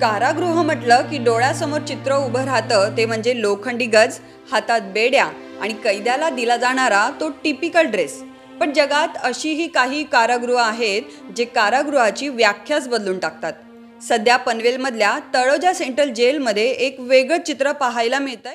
कारागृह म्हटलं की डोळ्यासमोर चित्र उभं राहतं ते म्हणजे लोखंडी गज हातात बेड्या आणि कैद्याला दिला जाणारा तो टिपिकल ड्रेस. पण जगात अशीही काही कारागृह आहेत जे कारागृहाची व्याख्याच बदलून टाकतात. सध्या पनवेलमधल्या तळोजा सेंट्रल जेलमध्ये एक वेगळं चित्र पाहायला मिळतंय.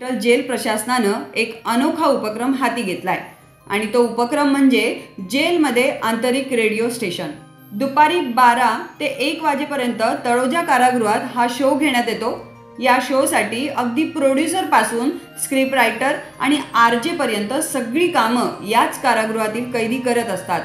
तर जेल प्रशासनानं एक अनोखा उपक्रम हाती घेतलाय. आणि तो उपक्रम म्हणजे जेलमध्ये आंतरिक रेडिओ स्टेशन. दुपारी बारा ते एक वाजेपर्यंत तळोजा कारागृहात हा शो घेण्यात येतो. या शोसाठी अगदी प्रोड्युसरपासून स्क्रिप्ट रायटर आणि आर पर्यंत सगळी कामं याच कारागृहातील कैदी करत असतात.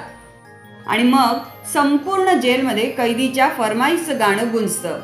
आणि मग संपूर्ण जेलमध्ये कैदीच्या फरमाईचं गाणं गुंजतं.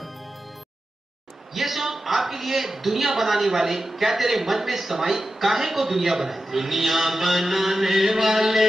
आपके लिए दुनिया बनाने वाले क्या तेरे मन में समाई काहे को दुनिया बनाई दुनिया बनाने वाले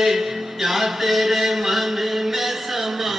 क्या तेरे मन में समाई?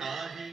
काहे?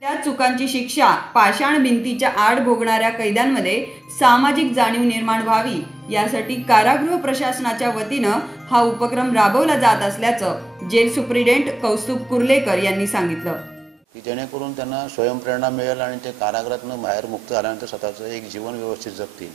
त्या चुकांची शिक्षा पाषाण भिंतीच्या आड भोगणाऱ्या कैद्यांमध्ये सामाजिक जाणीव निर्माण व्हावी यासाठी कारागृह प्रशासनाच्या वतीनं हा उपक्रम राबवला जात असल्याचं जेल सुप्रिटेंडेंट कौस्तुभ कुर्लेकर यांनी सांगितलं. की जेणेकरून त्यांना स्वयंप्रेरणा मिळेल आणि ते कारागृहातनं बाहेर मुक्त झाल्यानंतर स्वतःचं एक जीवन व्यवस्थित जगतील.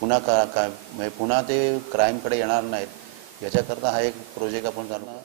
पुन्हा का का म्हणजे पुन्हा ते क्राईमकडे येणार नाहीत. याच्याकरता हा एक प्रोजेक्ट आपण करणार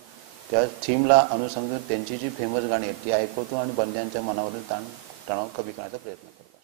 त्या थीमला अनुसंगत त्यांची जी फेमस गाणी आहेत ती ऐकवतो आणि बंद्यांच्या मनावरील ताण तणाव कमी करण्याचा प्रयत्न करतो.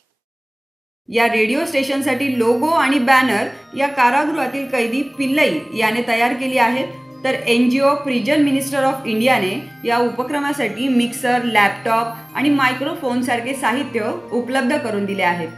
या रेडिओ स्टेशनसाठी लोगो आणि बॅनर या कारागृहातील कैदी पिल्लई याने तयार केली आहेत. तर N G O prison minister of इंडियाने या उपक्रमासाठी मिक्सर लॅपटॉप आणि मायक्रोफोनसारखे साहित्य उपलब्ध करून दिले आहेत.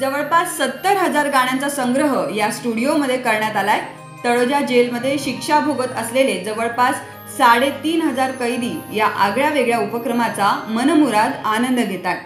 जवळपास सत्तर हजार गाण्यांचा संग्रह या स्टुडिओमध्ये करण्यात आलाय. तळोजा जेलमध्ये शिक्षा भोगत असलेले जवळपास साडेतीन हजार कैदी या आगळ्या वेगळ्या उपक्रमाचा मनमुराद आनंद घेतात.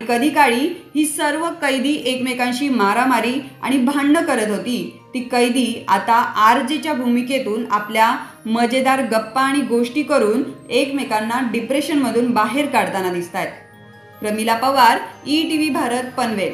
कधी काळी ही सर्व कैदी एकमेकांशी मारामारी आणि भांडणं करत होती. ती कैदी आता आरजेच्या भूमिकेतून आपल्या मजेदार गप्पा आणि गोष्टी करून एकमेकांना डिप्रेशनमधून बाहेर काढताना दिसत आहेत Pramila Pawar E T V Bharat Panvel.